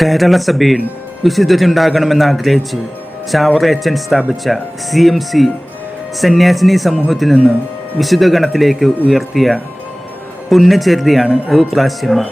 കേരള സഭയിൽ വിശുദ്ധരുണ്ടാകണമെന്ന് ആഗ്രഹിച്ച് ചാവറയച്ചൻ സ്ഥാപിച്ച സി എം സി സന്യാസിനി സമൂഹത്തിൽ നിന്ന് വിശുദ്ധ ഗണത്തിലേക്ക് ഉയർത്തിയ പുണ്യചരിതയാണ് പ്രാസ്യമ്മ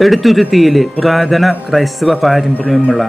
എടുത്തുരുത്തിയിലെ പുരാതന ക്രൈസ്തവ പാരമ്പര്യമുള്ള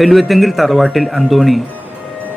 എഴുപത്തെങ്കിൽ തറവാട്ടിൽ അന്തോണി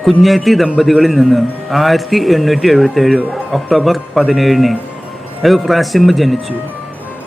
കുഞ്ഞേത്തി ദമ്പതികളിൽ നിന്ന് ആയിരത്തി എണ്ണൂറ്റി എഴുപത്തേഴ് ഒക്ടോബർ പതിനേഴിന് പ്രാസ്യമ്മ ജനിച്ചു.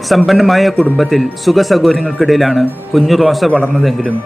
സമ്പന്നമായ കുടുംബത്തിൽ സുഖസൗകര്യങ്ങൾക്കിടയിലാണ് കുഞ്ഞു റോസ വളർന്നതെങ്കിലും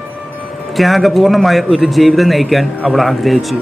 ത്യാഗപൂർണമായ ഒരു ജീവിതം നയിക്കാൻ അവൾ ആഗ്രഹിച്ചു.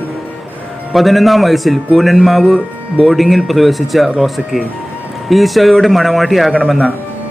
പതിനൊന്നാം വയസ്സിൽ കൂനന്മാവ് ബോർഡിങ്ങിൽ പ്രവേശിച്ച റോസയ്ക്ക് ഈശോയോട് മണവാട്ടിയാകണമെന്ന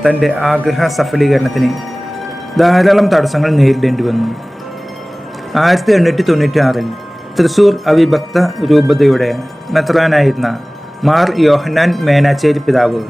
തന്റെ ആഗ്രഹ സഫലീകരണത്തിന് ധാരാളം തടസ്സങ്ങൾ നേരിടേണ്ടി വന്നു. ആയിരത്തി എണ്ണൂറ്റി തൊണ്ണൂറ്റി ആറിൽ തൃശൂർ അവിഭക്ത രൂപതയുടെ മെത്രാനായിരുന്ന മാർ യോഹന്നാൻ മേനാച്ചേരി പിതാവ്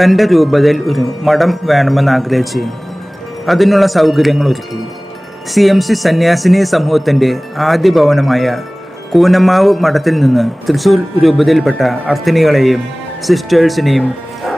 തന്റെ രൂപതയിൽ ഒരു മഠം വേണമെന്ന് ആഗ്രഹിച്ച് അതിനുള്ള സൗകര്യങ്ങൾ ഒരുക്കി. സി എം സി സന്യാസിനി സമൂഹത്തിന്റെ ആദ്യ ഭവനമായ കൂനമാവ് മഠത്തിൽ നിന്ന് തൃശൂർ രൂപതയിൽപ്പെട്ട അർത്ഥിനികളെയും സിസ്റ്റേഴ്സിനെയും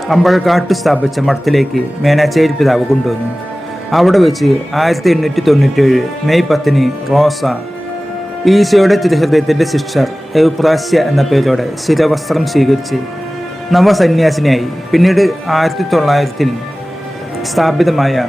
അമ്പഴക്കാട്ട് സ്ഥാപിച്ച മഠത്തിലേക്ക് മേനാച്ചേരി പിതാവ് കൊണ്ടുവന്നു. അവിടെ വെച്ച് ആയിരത്തി എണ്ണൂറ്റി തൊണ്ണൂറ്റേഴ് മെയ് പത്തിന് റോസ ഈശോയുടെ തിരുഹൃദയത്തിന്റെ സിസ്റ്റർ എവുപ്രാസ്യ എന്ന പേരോടെ ശിരവസ്ത്രം സ്വീകരിച്ച് നവസന്യാസിനിയായി. പിന്നീട് ആയിരത്തി തൊള്ളായിരത്തിൽ സ്ഥാപിതമായ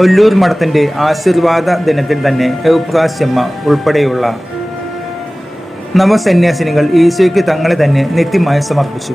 ഒല്ലൂർ മഠത്തിന്റെ ആശീർവാദ ദിനത്തിൽ തന്നെ എവുപ്രാസ്യമ്മ ഉൾപ്പെടെയുള്ള നവസന്യാസിനികൾ ഈശോയ്ക്ക് തങ്ങളെ തന്നെ നിത്യമായി സമർപ്പിച്ചു.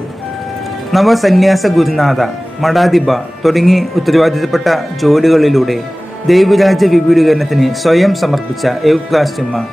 നവസന്യാസ ഗുരുനാഥ മഠാധിപ തുടങ്ങി ഉത്തരവാദിത്തപ്പെട്ട ജോലികളിലൂടെ ദൈവരാജ്യ വിപുലീകരണത്തിന് സ്വയം സമർപ്പിച്ച എവുപ്രാസ്യമ്മ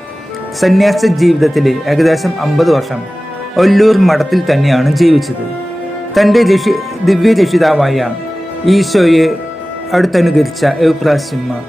സന്യാസ ജീവിതത്തിലെ ഏകദേശം അമ്പത് വർഷം ഒല്ലൂർ മഠത്തിൽ തന്നെയാണ് ജീവിച്ചത്. തന്റെ രക്ഷി ദിവ്യരക്ഷിതാവായ ഈശോയെ അടുത്തനുകരിച്ച എവുപ്രാസ്യമ്മ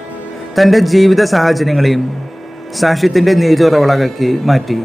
തന്റെ ജീവിത സാഹചര്യങ്ങളെയും സാക്ഷ്യത്തിന്റെ നീരുറവളകൾക്ക് മാറ്റി.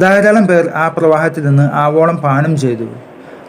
ധാരാളം പേർ ആ പ്രവാഹത്തിൽ നിന്ന് ആവോളം പാനം ചെയ്തു.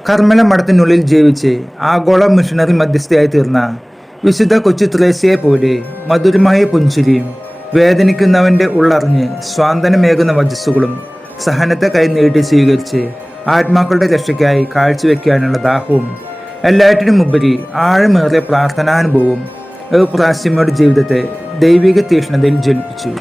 കർമ്മല മഠത്തിനുള്ളിൽ ജീവിച്ച് ആഗോള മിഷണറി മധ്യസ്ഥയായി തീർന്ന വിശുദ്ധ കൊച്ചു ത്രേസ്യയെ പോലെ മധുരമായ പുഞ്ചിരിയും വേദനിക്കുന്നവന്റെ ഉള്ളറിഞ്ഞ് സ്വാന്തനമേകുന്ന വജസ്സുകളും സഹനത്തെ കൈ നീട്ടി സ്വീകരിച്ച് ആത്മാക്കളുടെ രക്ഷയ്ക്കായി കാഴ്ചവെക്കാനുള്ള ദാഹവും എല്ലാറ്റിനും ഉപരി ആഴമേറിയ പ്രാർത്ഥനാനുഭവവും ഏപ്രാസ്യമ്മയുടെ ജീവിതത്തെ ദൈവിക തീക്ഷ്ണതയിൽ ജ്വലിപ്പിച്ചു.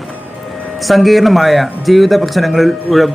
സങ്കീർണമായ ജീവിത പ്രശ്നങ്ങളിൽ ഉഴ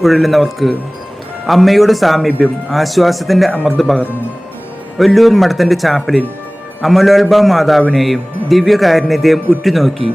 ഉഴലുന്നവർക്ക് അമ്മയുടെ സാമീപ്യം ആശ്വാസത്തിന്റെ അമൃത് പകർന്നു. ഒല്ലൂർ മഠത്തിന്റെ ചാപ്പലിൽ അമലോത്ഭ മാതാവിനെയും ദിവ്യകാരുണ്യത്തെയും ഉറ്റുനോക്കി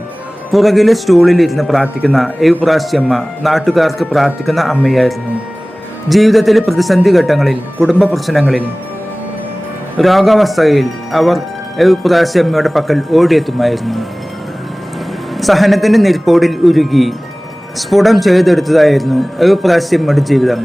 പുറകിലെ സ്റ്റൂളിൽ ഇരുന്ന് പ്രാർത്ഥിക്കുന്ന എവുപ്രാസ്യമ്മ നാട്ടുകാർക്ക് പ്രാർത്ഥിക്കുന്ന അമ്മയായിരുന്നു. ജീവിതത്തിലെ പ്രതിസന്ധി ഘട്ടങ്ങളിൽ കുടുംബ പ്രശ്നങ്ങളിൽ രോഗാവസ്ഥയിൽ അവർ എവുപ്രാസ്യമ്മയുടെ പക്കൽ ഓടിയെത്തുമായിരുന്നു. സഹനത്തിന്റെ നെരിപ്പോടിൽ ഉരുകി സ്ഫുടം ചെയ്തെടുത്തതായിരുന്നു എവുപ്രാസ്യമ്മയുടെ ജീവിതം.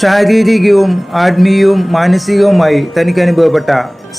ശാരീരികവും ആത്മീയവും മാനസികവുമായി തനിക്ക് അനുഭവപ്പെട്ട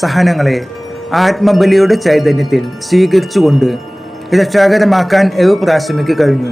സഹനങ്ങളെ ആത്മബലിയുടെ ചൈതന്യത്തിൽ സ്വീകരിച്ചുകൊണ്ട് രക്ഷാകരമാക്കാൻ എവ് പ്രാശ്രമിക്ക് കഴിഞ്ഞു.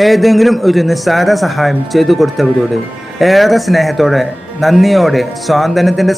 ഏതെങ്കിലും ഒരു നിസ്സാര സഹായം ചെയ്തു കൊടുത്തവരോട് ഏറെ സ്നേഹത്തോടെ നന്ദിയോടെ സ്വാതന്ത്ര്യത്തിന്റെ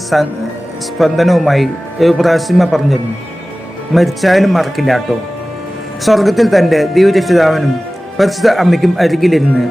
സ്പന്ദനവുമായി എവ് പ്രാശ്രമ പറഞ്ഞിരുന്നു മരിച്ചാലും മറക്കില്ല കേട്ടോ. സ്വർഗത്തിൽ തന്റെ ദൈവരക്ഷിതാവിനും പരിശുദ്ധ അമ്മയ്ക്കും അരികിലിരുന്ന്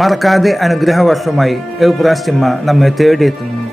മറക്കാതെ അനുഗ്രഹവർഷമായി എവുപ്രാശ്യമ്മ നമ്മെ തേടിയെത്തുന്നു.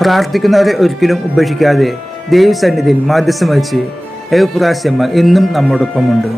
പ്രാർത്ഥിക്കുന്നവരെ ഒരിക്കലും ഉപേക്ഷിക്കാതെ ദൈവസന്നിധിയിൽ മാധ്യസ്ഥം വഹിച്ച് ഹേവപ്രാസ്യമ്മ ഇന്നും നമ്മോടൊപ്പമുണ്ട്.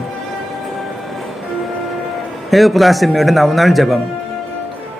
ഹേവപ്രാസ്യമ്മയുടെ നവനാൾ ജപം.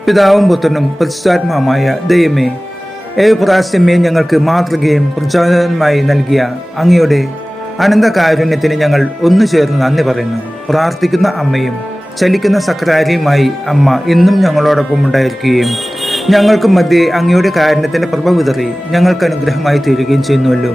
പിതാവും പുത്രനും പ്രതിഷ്ഠാത്മാവുമായ ദൈവമേ ഹേവപ്രാസ്യമ്മയെ ഞങ്ങൾക്ക് മാതൃകയും പ്രചോദനമായി നൽകിയ അങ്ങയുടെ അനന്തകാരുണ്യത്തിന് ഞങ്ങൾ ഒന്നു ചേർന്ന് നന്ദി പറയുന്നു. പ്രാർത്ഥിക്കുന്ന അമ്മയും ചലിക്കുന്ന സക്രാരിയുമായി അമ്മ എന്നും ഞങ്ങളോടൊപ്പം ഉണ്ടായിരിക്കുകയും ഞങ്ങൾക്ക് മധ്യേ അങ്ങയുടെ കാരുണ്യത്തിന്റെ പ്രഭ വിതറി ഞങ്ങൾക്ക് അനുഗ്രഹമായി തീരുകയും ചെയ്യുന്നുവല്ലോ.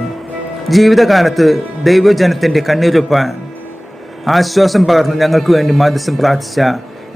ജീവിതകാലത്ത് ദൈവജനത്തിന്റെ കണ്ണീരൊപ്പാൻ ആശ്വാസം പകർന്ന് ഞങ്ങൾക്ക് വേണ്ടി മാധ്യസ്ഥം പ്രാർത്ഥിച്ച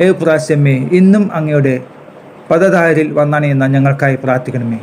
ഏ പ്രാശ്യമേ ഇന്നും അങ്ങയുടെ പദധാരിൽ വന്നണയുന്ന ഞങ്ങൾക്കായി പ്രാർത്ഥിക്കണമേ.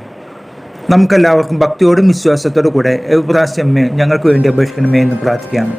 നമുക്കെല്ലാവർക്കും ഭക്തിയോടും വിശ്വാസത്തോടു കൂടെ ഏപ്രാശ്യമ്മേ ഞങ്ങൾക്ക് വേണ്ടി അപേക്ഷിക്കണമേ എന്ന് പ്രാർത്ഥിക്കാം.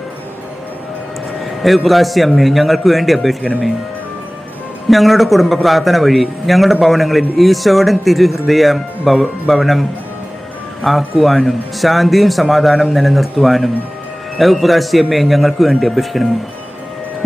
ഏപ്രാശ്യമ്മേ ഞങ്ങൾക്ക് വേണ്ടി അപേക്ഷിക്കണമേ. ഞങ്ങളുടെ കുടുംബ പ്രാർത്ഥന വഴി ഞങ്ങളുടെ ഭവനങ്ങളിൽ ഈശോയുടെ തിരുഹൃദയ ഭവനം ആക്കുവാനും ശാന്തിയും സമാധാനം നിലനിർത്തുവാനും. ഏപ്രാശ്യമ്മേ ഞങ്ങൾക്ക് വേണ്ടി അപേക്ഷിക്കണമേ.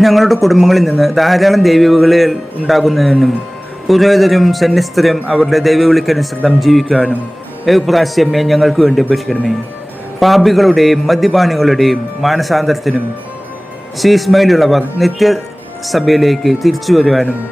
ഞങ്ങളുടെ കുടുംബങ്ങളിൽ നിന്ന് ധാരാളം ദൈവവിളികൾ ഉണ്ടാകുന്നതിനും പുരോഹിതരും സന്യസ്തരും അവരുടെ ദൈവവിളിക്കനുസൃതം ജീവിക്കാനും ഏപ്രാശ്യമ്മേ ഞങ്ങൾക്ക് വേണ്ടി അപേക്ഷിക്കണമേ. പാപികളുടെയും മദ്യപാനികളുടെയും മാനസാന്തരത്തിനും ശീസ്മയിലുള്ളവർ നിത്യസഭയിലേക്ക് തിരിച്ചു വരുവാനും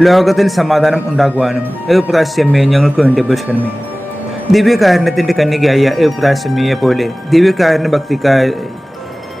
ലോകത്തിൽ സമാധാനം ഉണ്ടാകുവാനും ഏപ്രാശ്യമ്മയെ ഞങ്ങൾക്ക് വേണ്ടി അപേക്ഷിക്കണമേ. ദിവ്യകാരുണ്യത്തിന്റെ കന്യകയായ ഏപ്രാശ്യമ്മയെ പോലെ ദിവ്യകാരണ ഭക്തിക്കായി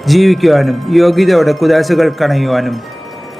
ജീവിക്കുവാനും യോഗ്യതയോടെ കുദാശകൾ കണയുവാനും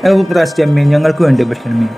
ഏപ്രാശ്യമ്മയെ ഞങ്ങൾക്ക് വേണ്ടി ഭക്ഷണമേ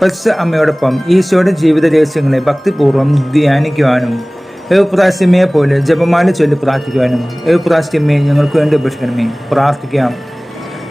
പരിശുദ്ധ അമ്മയോടൊപ്പം ഈശോയുടെ ജീവിത രഹസ്യങ്ങളെ ഭക്തിപൂർവം ധ്യാനിക്കുവാനും ഏപ്രാശ്യമയെ പോലെ ജപമാല ചൊല്ലി പ്രാർത്ഥിക്കുവാനും ഏപ്രാശ്യമയെ ഞങ്ങൾക്ക് വേണ്ടി ഭക്ഷണമേ പ്രാർത്ഥിക്കാം.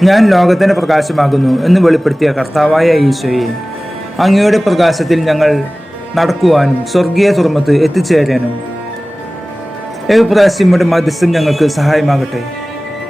ഞാൻ ലോകത്തിന് പ്രകാശമാകുന്നു എന്ന് വെളിപ്പെടുത്തിയ കർത്താവായ ഈശോയെ അങ്ങയുടെ പ്രകാശത്തിൽ ഞങ്ങൾ നടക്കുവാനും സ്വർഗീയ തുറമത്ത് എത്തിച്ചേരാനും. ഏപ്രാശ്യമ്മയുടെ മധ്യസ്ഥം ഞങ്ങൾക്ക് സഹായമാകട്ടെ.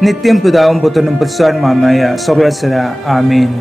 നിത്യം പിതാവും പുത്രനും പ്രസാത്മാമായ സർവേശ്വര ആമേൻ.